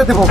করে দেবো।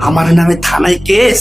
আমার নামে থানায় কেস?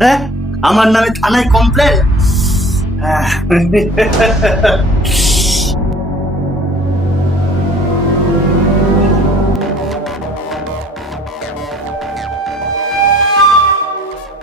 হ্যাঁ? আমার নামে থানায় কমপ্লেন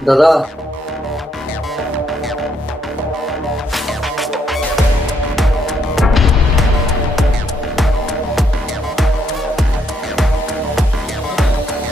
দাদা।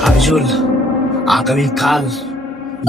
আফজল, আগামীকাল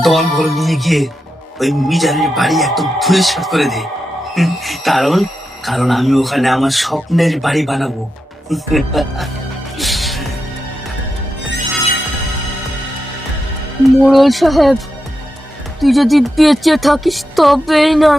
দল বল নিয়ে গিয়ে ওই মিজানের বাড়ি একদম ধুলিসাৎ করে দে। কারণ কারণ আমি ওখানে আমার স্বপ্নের বাড়ি বানাবো। মোড়ল সাহেব তুই যদি বেঁচে থাকিস তবেই না,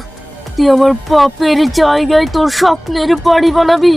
তুই আমার বাপের জায়গায় তোর স্বপ্নের বাড়ি বানাবি।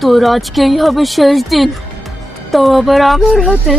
তোর আজকেই হবে শেষ দিন, তাও আবার আমার হাতে।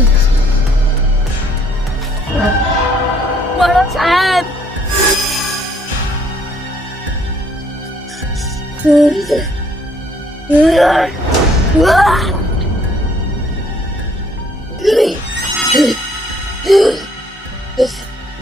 সাহেব!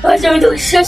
আজ আমি তোকে শেষ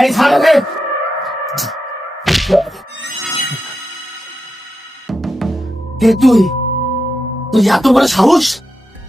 এই ছাড়বে কে তুই? তুই এত বড় সাহস?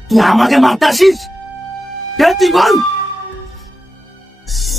তুই আমাকে মারতে আসিস? তুই বল?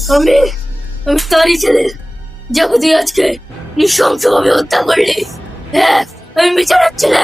আমি আমি তারই ছেলে যাকে তুই আজকে নৃশংসভাবে হত্যা করলি হ্যাঁ আমি বিচারের ছেলে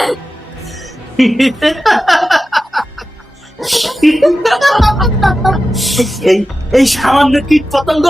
এই এই সামান্য কীট পতঙ্গ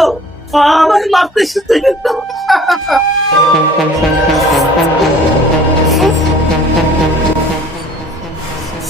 আমাকে মারতে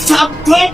সাবধান।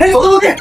এই ওকে।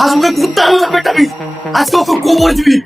হাসুকে কুত্তার মতো পেটাবি। আজকে ওকে গোবর দিবি।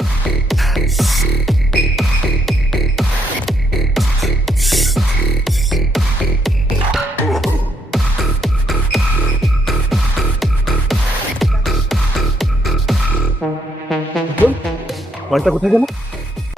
মালটা কোথায় গেল?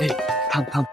এই থাম থাম।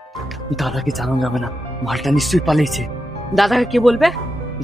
দাদাকে জানানো যাবে না। মালটা নিশ্চয়ই পালিয়েছে। দাদাকে কি বলবে?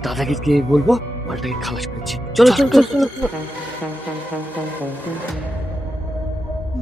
দাদাকে কে বলব? মালটাকে খালাস করেছি। চলো চলো চলো।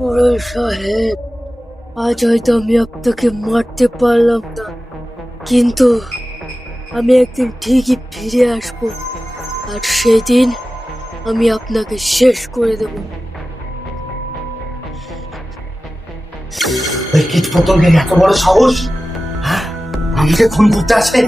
মোড়ল সাহেব। আজ হয়তো আমি আপনাকে মারতে পারলাম না, কিন্তু আমি একদিন ঠিকই ফিরে আসব, আর সেই দিন আমি আপনাকে শেষ করে দেব। এই কীট পতঙ্গের এত বড় সাহস? হ্যাঁ? আমাকে খুন করতে আসে?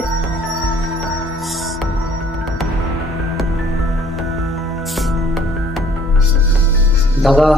দাদা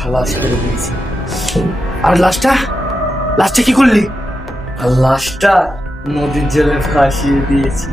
খালাস করে দিয়েছি। আর লাস্টটা লাস্টে কি করলি? আর লাশটা নদীর জলে ভাসিয়ে দিয়েছি।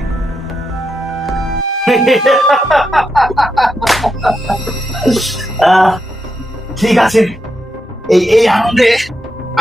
ঠিক আছে। এই এই আনন্দে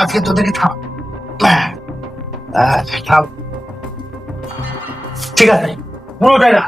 আজকে তোদেরকে থাম। থাম। ঠিক আছে। পুরোটাই না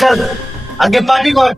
চল আগে পার্টি কর।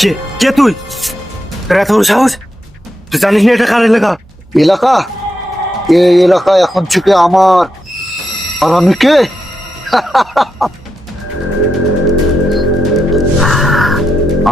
কে কে তুই? তোর এত বড় সাহস? তুই জানিস না এটা কার এলাকা? এলাকা? এই এলাকা এখন থেকে আমার। আর আমি কে?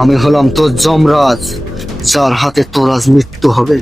আমি হলাম তোর যমরাজ যার হাতে তোর আজ মৃত্যু হবে।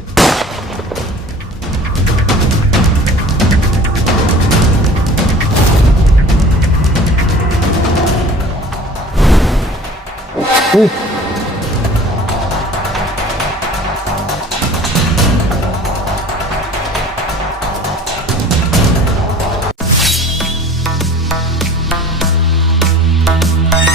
嗯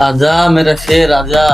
राजा मेरा शेर राजा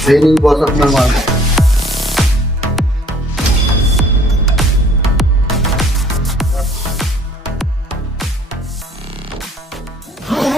ট্রেনিং বস আপনার মান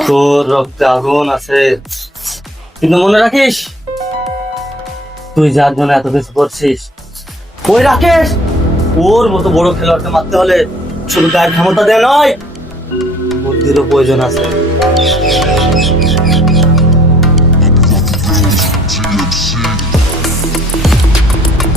তোর রক্তে আগুন আছে কিন্তু মনে রাখিস তুই যার জন্য এত কিছু করছিস ওই রাকেশ ওর মতো বড় খেলোয়াড়কে মারতে হলে শুধু গায়ের ক্ষমতা দেয় নয় বুদ্ধিরও প্রয়োজন আছে।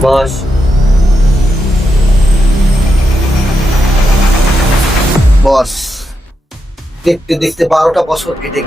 বস। বস। দেখতে দেখতে বারোটা বছর কেটে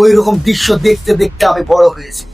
ওই রকম দৃশ্য দেখতে দেখতে আমি বড় হয়েছি।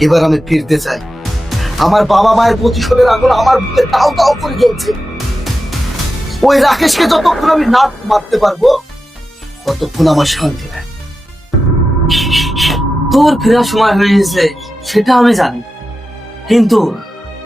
এবার আমি ফিরতে চাই। আমার বাবা মায়ের প্রতিশোধের আগুন আমার বুকে তাও তাও করে জ্বলছে। ওই রাকেশকে যতক্ষণ আমি না মারতে পারব ততক্ষণ আমার শান্তি নেই। তোর ফেরার সময় হয়ে গেছে সেটা আমি জানি। কিন্তু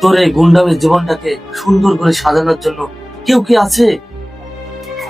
তোর এই গুন্ডামের জীবনটাকে সুন্দর করে সাজানোর জন্য কেউ কি আছে?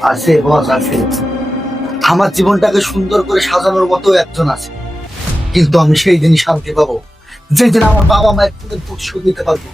আছে বস আছে। আমার জীবনটাকে সুন্দর করে সাজানোর মতো একজন আছে। কিন্তু আমি সেই দিনই শান্তি পাবো যেদিন আমার বাবা মা খুদের প্রতিশোধ নিতে পারব।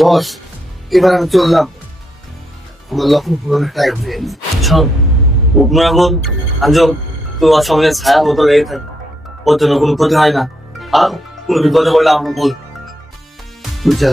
বস এবার আমি চললাম। আমার লক্ষ্য পূরণের টাইম শোন তুই সঙ্গে ছায়া মতো লেগে থাক। ওর জন্য কোনো ক্ষতি হয় না। আর কোনো বিপদে পড়লে বল। বুঝা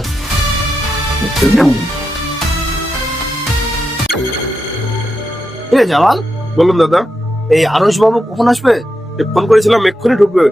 এ জামাল বলুন দাদা। এই আরশ বাবু কখন আসবে? ফোন করেছিলাম এক্ষুনি ঢুকবে।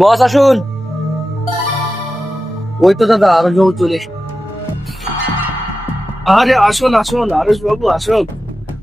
বস আসুন। ওই তো দাদা আরও যখন চলে এসে আরে আসুন আসুন আরশ বাবু আসুন।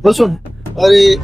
বসুন। আরে।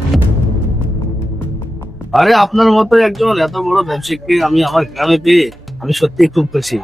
আরে আপনার মতো একজন এত বড় ব্যবসায়ীকে আমি আমার গ্রামে পেয়ে আমি সত্যি খুব খুশি।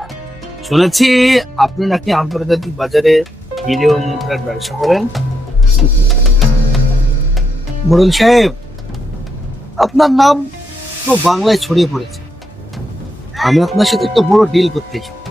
শুনেছি আপনি নাকি আন্তর্জাতিক বাজারে ভিডিও মুদ্রার ব্যবসা করেন? মোড়ল সাহেব আপনার নাম তো বাংলায় ছড়িয়ে পড়েছে। আমি আপনার সাথে একটা বড় ডিল করতে চাই।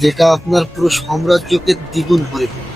যেটা আপনার পুরো সাম্রাজ্যকে দ্বিগুণ করে দেবে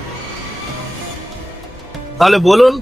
তাহলে বলুন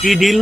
কি ডিল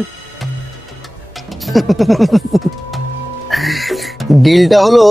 ডিলটা হলো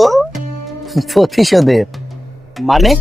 প্রতিশোধের। মানে?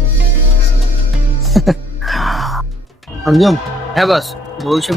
আঞ্জম হ্যাঁ বাস।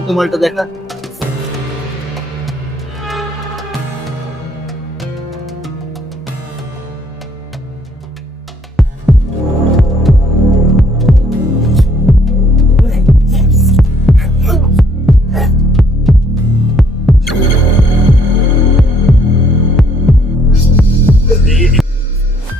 তো মালটা দেখা।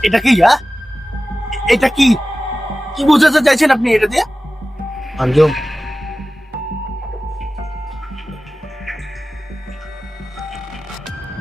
এটা কি হ্যাঁ? এটা কি? কি বোঝাতে চাইছেন আপনি এটা দিয়ে? আঞ্জম।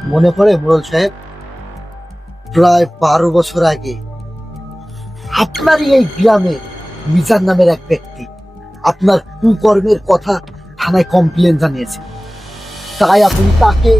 মনে পড়ে মোড়ল সাহেব? প্রায় বারো বছর আগে আপনারই এই গ্রামে মিজান নামের এক ব্যক্তি আপনার কুকর্মের কথা থানায় কমপ্লেন জানিয়েছে। তাই আপনি তাকে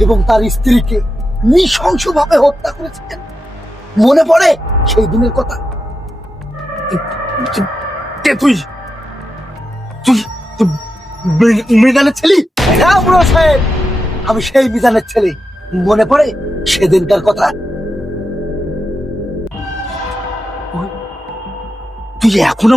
এবং তার স্ত্রীকে নৃশংসভাবে হত্যা করেছিলেন মনে পড়ে? সেই দিনের কথা। তুই? তুই তুই মৃ- মৃগালের ছেলে? আমি সেই ছেলে। মনে পড়ে সেদিনকার কথা? তুই এখনও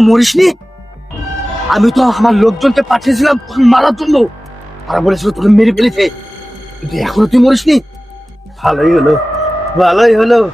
আমি তো আমার লোকজনকে পাঠিয়েছিলাম মারার জন্য। তারা বলেছিল তোকে মেরে ফেলেছে। কিন্তু এখনও তুই মরিসনি? ভালোই হলো। ভালোই হলো।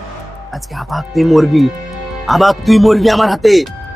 আজকে আবার তুই মরবি। আবার তুই মরবি আমার হাতে।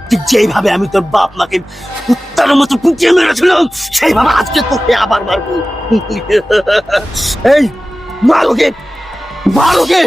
ঠিক যেইভাবে আমি তোর বাপ মাকে উত্তরের মতো পুঁচিয়ে মেরেছিলাম, সেইভাবে আজকে তোকে আবার মারবো। এই মারোকে মারোকে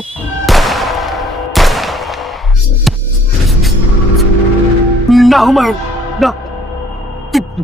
না, হুমায়ুন, না।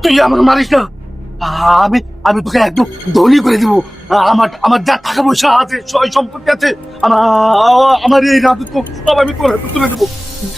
তুই আমার মারিস না। আমি আমি তোকে একদম ধনী করে দিব। আমার আমার যা টাকা পয়সা আছে সয় সম্পত্তি আছে আমার আমার এই রাজত্ব সব আমি তোর হাতে তুলে দেবো।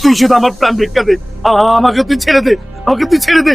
তুই শুধু আমার প্রাণ ভিক্ষা দে। আমাকে তুই ছেড়ে দে আমাকে তুই ছেড়ে দে।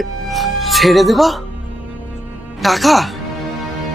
ছেড়ে দেব? টাকা?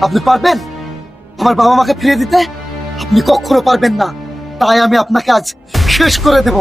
আপনি পারবেন? আমার বাবা মাকে ফিরে দিতে? আপনি কখনো পারবেন না। তাই আমি আপনাকে আজ শেষ করে দেব।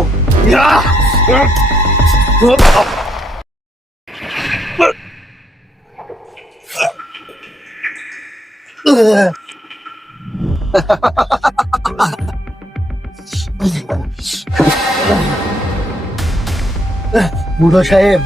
বুড়ো সাহেব,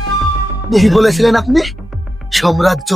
কি বলেছিলেন আপনি? সাম্রাজ্য।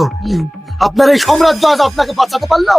আপনার এই সাম্রাজ্য আজ আপনাকে বাঁচাতে পারল?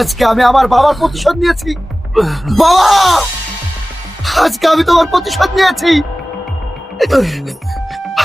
আজকে আমি আমার বাবার প্রতিশোধ নিয়েছি। বাবা! আজকে আমি তোমার প্রতিশোধ নিয়েছি।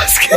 আজকে